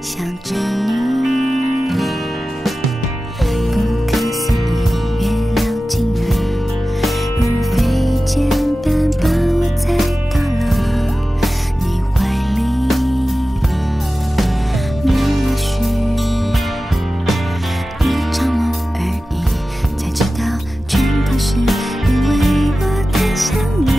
想着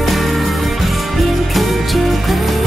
眼看就快